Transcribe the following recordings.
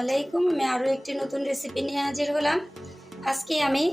আলাইকুম। আমি আরও একটি নতুন রেসিপি নিয়ে হাজির হলাম। আজকে আমি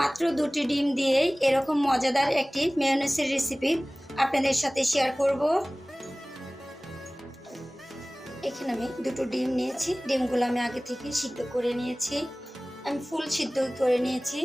মাত্র দুটি ডিম দিয়েই এরকম মজাদার একটি মেয়নেসের রেসিপি আপনাদের সাথে শেয়ার করব। এখানে আমি দুটো ডিম নিয়েছি। ডিমগুলো আমি আগে থেকে সিদ্ধ করে নিয়েছি। আমি ফুল সিদ্ধ করে নিয়েছি।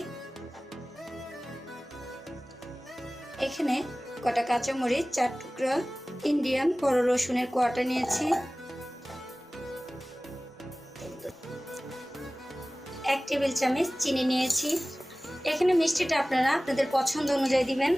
এখানে কটা কাঁচামরিচ, চার টুকরা ইন্ডিয়ান বড় রসুনের কোয়াটা নিয়েছি। এক টেবিল চামচ চিনি নিয়েছি। এখানে মিষ্টিটা আপনারা আপনাদের পছন্দ অনুযায়ী দিবেন।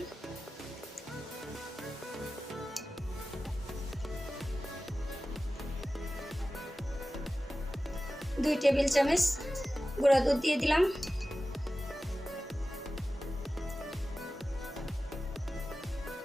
দুই টেবিল চামচ গুঁড়া দুধ দিয়ে দিলাম।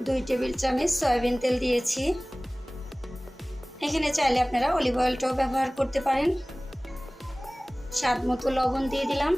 দুই টেবিল চামচ সয়াবিন তেল দিয়েছি। এখানে চাইলে আপনারা অলিভ অয়েলটাও ব্যবহার করতে পারেন। স্বাদ মতো লবণ দিয়ে দিলাম।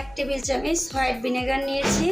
এক টেবিল চামচ হোয়াইট ভিনেগার নিয়েছি।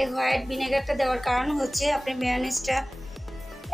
এই হোয়াইট ভিনেগারটা দেওয়ার কারণ হচ্ছে আপনি মেয়নিজটা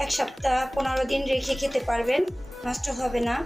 এক সপ্তাহ পনেরো দিন রেখে খেতে পারবেন, নষ্ট হবে না।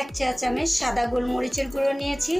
এক চা চামচ সাদা গোলমরিচের গুঁড়ো নিয়েছি।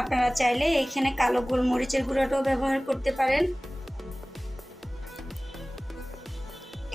আপনারা চাইলে এখানে কালো গোলমরিচের গুঁড়োটাও ব্যবহার করতে পারেন।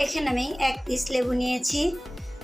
এখানে আমি এক পিস লেবু নিয়েছি।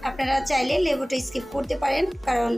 আপনারা চাইলে লেবুটা স্কিপ করতে পারেন, কারণ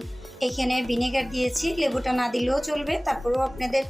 এখানে ভিনেগার দিয়েছি, লেবুটা না দিলেও চলবে। তারপরেও আপনাদের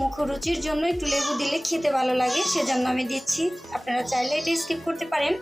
মুখরুচির জন্য একটু লেবু দিলে খেতে ভালো লাগে, সেজন্য আমি দিচ্ছি। আপনারা চাইলে এটা স্কিপ করতে পারেন,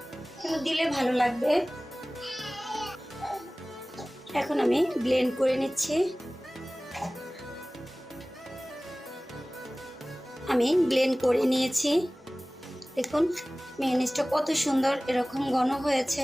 কিন্তু দিলে ভালো লাগবে। এখন আমি ব্লেন্ড করে নিচ্ছি। আমি ব্লেন্ড করে নিয়েছি। দেখুন মেয়নিজটা কত সুন্দর এরকম ঘন হয়েছে।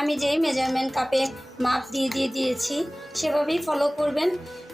আমি যেই মেজারমেন্ট কাপে মাপ দিয়ে দিয়ে দিয়েছি, সেভাবেই ফলো করবেন।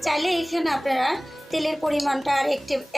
চাইলে এখানে আপনারা তেলের পরিমাণটা আর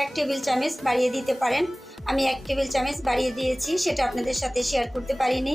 এক টেবিল চামচ বাড়িয়ে দিতে পারেন। আমি এক টেবিল চামচ বাড়িয়ে দিয়েছি, সেটা আপনাদের সাথে শেয়ার করতে পারিনি।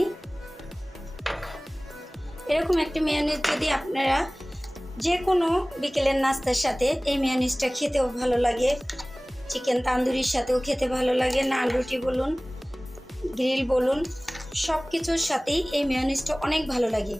এরকম একটা মেয়নিজ যদি আপনারা যে কোনো বিকেলের নাস্তার সাথে এই মেয়নিজটা খেতেও ভালো লাগে। চিকেন তান্দুরির সাথেও খেতে ভালো লাগে। নান রুটি বলুন গ্রিল, বলুন সব কিছুর সাথেই এই মেয়নিজটা অনেক ভালো লাগে।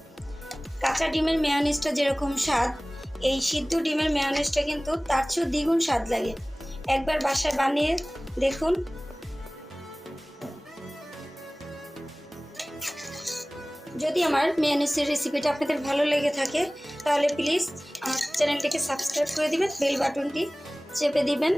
কাঁচা ডিমের মেয়নিজটা যেরকম স্বাদ, এই সিদ্ধ ডিমের মেয়নিজটা কিন্তু তার চেয়েও দ্বিগুণ স্বাদ লাগে। একবার বাসায় বানিয়ে দেখুন। যদি আমার মেয়নিজের রেসিপিটা আপনাদের ভালো লেগে থাকে, তাহলে প্লিজ আমার চ্যানেলটিকে সাবস্ক্রাইব করে দিবেন বেল বাটনটি চেপে দিবেন।